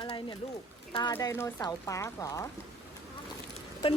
อะไรเนี่ยลูก ตาไดโนเสาร์ปาร์กเหรอ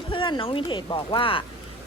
เพื่อนๆน้องวินเทจบอกว่า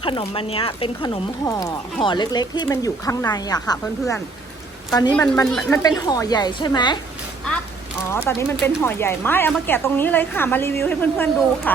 ขนมอันเนี้ยเป็นขนมห่อห่อเล็กๆ ที่มันอยู่ข้างในอะค่ะ เพื่อนๆ ตอนนี้มันมันมันเป็นห่อใหญ่ใช่ไหมครับ อ๋อ ตอนนี้มันเป็นห่อใหญ่ไม่เอามาแกะตรงนี้เลยค่ะ มารีวิวให้เพื่อนๆดูค่ะ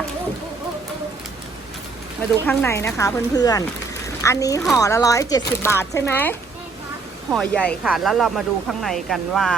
มาดูข้างในนะคะ เพื่อนๆ อันนี้ห่อละร้อยเจ็ดสิบาทใช่ไหมใช่ครับห่อใหญ่ค่ะ แล้วเรามาดูข้างในกันว่า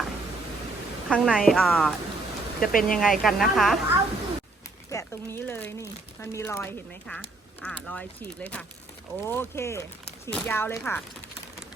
ข้างในอ่า จะเป็นยังไงกันนะคะ แกะตรงนี้เลยนี่ มันมีรอยเห็นไหมคะ อ่ารอยฉีกเลยค่ะ โอเค ฉีกยาวเลยค่ะ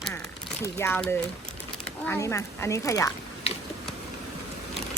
อ่า ฉีกยาวเลย อันนี้มา อันนี้ขยะ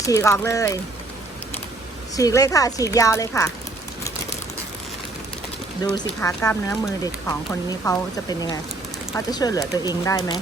ฉีกออกเลย ฉีกเลยค่ะ ฉีกยาวเลยค่ะ ดูสิคะกล้ามเนื้อมือเด็กของคนนี้เขาจะเป็นยังไงเขาจะช่วยเหลือตัวเองได้ไหม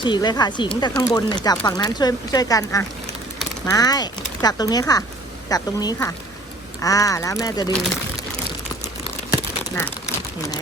ฉีกเลยค่ะฉีกแต่ข้างบนเนี่ยจับฝั่งนั้นช่วยช่วยกันอะ ไม่จับตรงนี้ค่ะ จับตรงนี้ค่ะ อ่า แล้วแม่จะดึง น่ะ เห็นไหม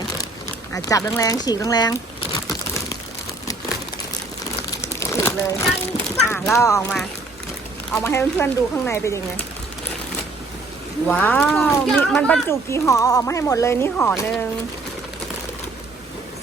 อะจับแรงๆฉีกแรงๆฉีกเลยจังอะแล้วเอาออกมา เอามาให้เพื่อนๆดูข้างในเป็นยังไง ว้าวมีมันบรรจุกี่ห่อเอาออกมาให้หมดเลยนี่ห่อหนึ่ง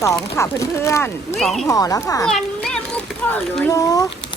สองค่ะเพื่อนๆสองห่อแล้วค่ะเหมือนแม่มุกพ่อเลยโล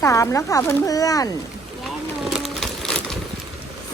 สามแล้วค่ะเพื่อนแย่หนูๆ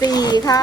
สี่ค่ะ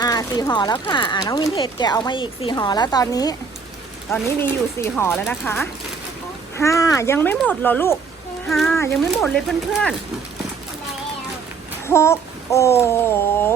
อ่าสี่ห่อแล้วค่ะ อ่าน้องวินเทจแกะออกมาอีกสี่ห่อแล้วตอนนี้ ตอนนี้มีอยู่สี่ห่อแล้วนะคะห้ายังไม่หมดเหรอลูกห้ายังไม่หมดเลยเพื่อนๆแล้วหกโอ้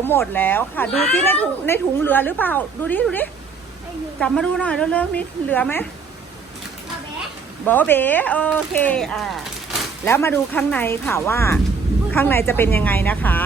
หมดแล้วค่ะ ดูที่ในถุงในถุงเหลือหรือเปล่า ดูดิดูดิจับมาดูหน่อยเร็วๆมีเหลือไหมเอาแบะบอเบ๋โอเคอ่าแล้วมาดูข้างในค่ะว่า ข้างในจะเป็นยังไงนะคะ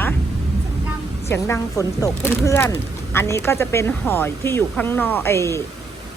เสียงดังฝนตกเพื่อนๆ อันนี้ก็จะเป็นห่อที่อยู่ข้างนอกไอ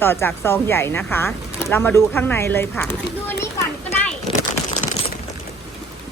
ต่อจากซองใหญ่นะคะ เรามาดูข้างในเลยค่ะำดูอันนี้ก่อนก็ได้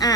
อ่า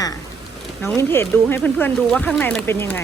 น้องวินเทจดูให้เพื่อนๆดูว่าข้างในมันเป็นยังไง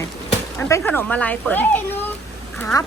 มันเป็นขนมอะไรเปิดเฮ้ยหนูครับ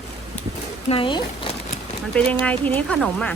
ไหน มันเป็นยังไงทีนี้ขนมอะ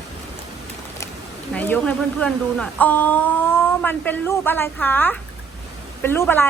ไหนยกให้เพื่อนๆดูหน่อย อ๋อ มันเป็นรูปอะไรคะ เป็นรูปอะไร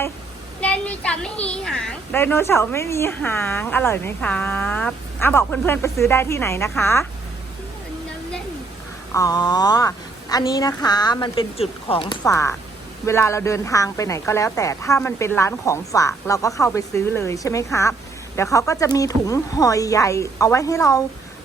แดนนูจะไม่มีหาง ไดโนเสาร์ไม่มีหาง อร่อยไหมครับอะบอกเพื่อนๆไปซื้อได้ที่ไหนนะคะน้ำเล่นอ๋อ อันนี้นะคะมันเป็นจุดของฝาก เวลาเราเดินทางไปไหนก็แล้ว แต่ถ้ามันเป็นร้านของฝากเราก็เข้าไปซื้อเลยใช่ไหมครับ เดี๋ยวเขาก็จะมีถุงหอยใหญ่ เอาไว้ให้เรา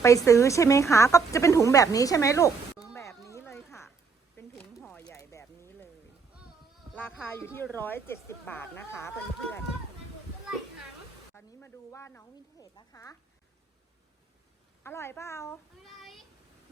ไปซื้อใช่ไหมคะ ก็จะเป็นถุงแบบนี้ใช่ไหมลูก ถุงแบบนี้เลยค่ะ เป็นถุงห่อใหญ่แบบนี้เลย ราคาอยู่ที่ร้อยเจ็ดสิบบาทนะคะเพื่อนๆไล่หางตอนนี้มาดูว่าน้องวินเทจนะคะ อร่อยเปล่าอะไร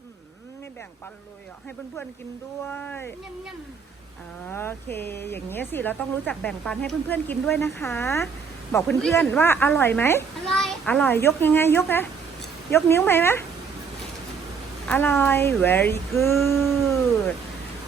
อืมไม่แบ่งปันเลยอะให้เพื่อนๆกินด้วยยำยโอเค อย่างนี้ยสิ เราต้องรู้จักแบ่งปันให้เพื่อนๆกินด้วยนะคะ บอกเพื่อนๆว่าอร่อยไหมำอะไรอร่อย ยกยังไง ยกนะ ยกนิ้วไปไหมอร่อย very good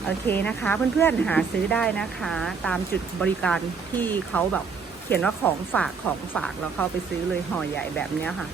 โอเคนะคะ เพื่อนๆหาซื้อได้นะคะ ตามจุดบริการที่เขาแบบเขียนว่าของฝากของฝากเราเข้าไปซื้อเลยห่อใหญ่แบบเนี้ยค่ะ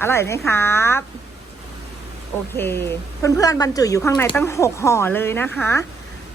อร่อยไหมครับ โอเค เพื่อนๆบรรจุอยู่ข้างในตั้งหกห่อเลยนะคะ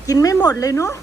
กินไม่หมดเลยเนาะ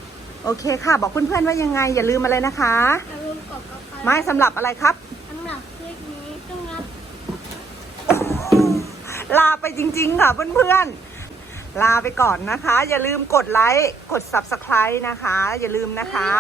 โอเคค่ะ บอกเพื่อนๆว่ายังไง อย่าลืมอะไรนะคะอารมณ์กบเข้าไปไม้สำหรับอะไรครับสำหรับคลิปนี้ต้องรับลาไปจริง ๆ ค่ะเพื่อนๆ ลาไปก่อนนะคะ อย่าลืมกดไลค์กด subscribe นะคะ อย่าลืมนะคะ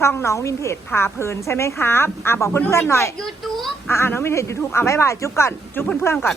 ช่องน้องวินเทจพาเพลินใช่ไหมครับ อะบอกเพื่อนๆหน่อย ยูทูบอะอะน้องวินเทจยูทูบอะบ๊ายบายจุ๊บก่อน จุ๊บเพื่อนๆก่อน